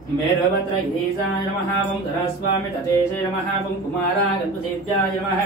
నమః ఓం వృషభద్గోచరాయ నమః విష్ణావే నమః ఓం సంగనగిరీశాయ నమః ఓం వృషాద్రేవతయే నమః మేరవత్ర గిరీశాయ నమః ఓం ధరస్వామి తటేశే నమః ఓం కుమారా గణపతిత్యాయ నమః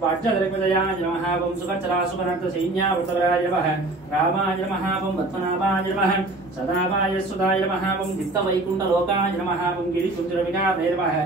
వాజ్యద్రవిజయాయ నమః ఓం సుభద్రా సుభనర్త సైన్యావృతరాయ నమః రామాయ నమః ఓం పద్మనాభాయ నమః సదావాయ సుదాయ నమః ఓం దిత్త వైకుంఠ లోకాయ నమః ఓం గిరికుంజర వినాథే నమః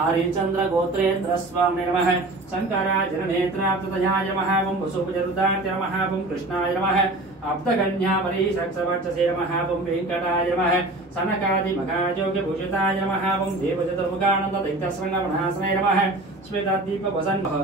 హరిచంద్ర గోత్రేంద్ర స్వామి నమః శంకరాయ నేత్రాప్తయాయ నమః ఓం వసుపజరుదాయ నమః ఓం కృష్ణాయ నమః अप्तकन्यापरीषक्षवर्चसे नमः पुं वेङ्कटाय नमः सनकादिमघायोग्यभूषिताय नमः पुं देवचतुर्मुखानन्ददैत्यश्रवणासने नमः श्वेतादीपवसन्भः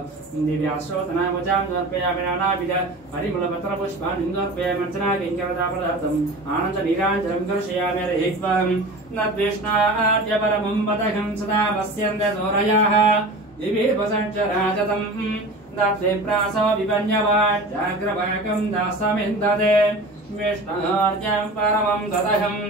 दिव्याश्रोतनामजां समर्पयामि नानाविध परिमलपत्रपुष्पाणि कर्षयामि रहित्वं न पदघं सदा पश्यन्ते सौरयाः दिवीपसञ्चराजतम् दत्ते प्रासो विपन्यवान्। जाग्रवाकम् दासमिन्दते। विष्णोर्यम् परमम् ददहम्।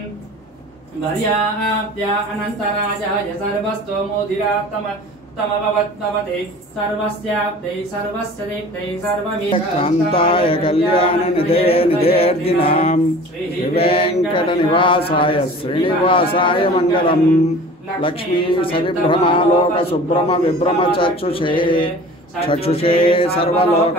भर्याप्त्या దాసమిందదే విష్ణార్జం పరమం దదహం మర్యాప్య అనంతరాజాయ సర్వస్తోమోదిరాత్తమ తమభవద్భవతే సర్వస్యాప్తై సర్వస్య దీప్తై కాంతాయ కళ్యాణ నిధే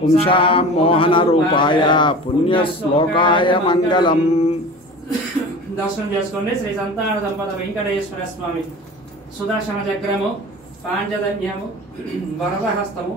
పుంసాం మోహన రూపాయ పుణ్య శ్లోకాయ మంగళం. దర్శనం చేసుకోండి శ్రీ సంతాన సంపద వెంకటేశ్వర స్వామి. సుదర్శన చక్రము పాంచదన్యము వరదహస్తము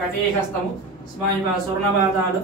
కటీహస్తము స్వామి వారి స్వర్ణపాదాలు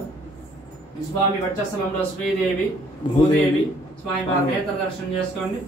స్వామి వక్షస్థలంలో శ్రీదేవి భూదేవి స్వామి నేత్ర దర్శనం చేసుకోండి.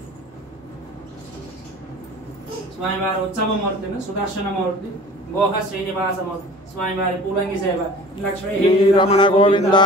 స్వామివారి ఉత్సవమూర్తిని సుదర్శనమూర్తి మోహ శ్రీనివాసమూర్తి. స్వామివారి పూలంగి సేవ లక్ష్మీ రమణ గోవింద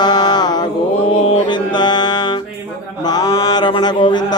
గోవింద. రమణ గోవింద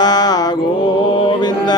గోవింద.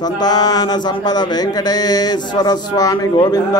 సంతాన సంపద వెంకటేశ్వర స్వామి గోవింద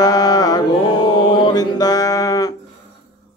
గోవింద.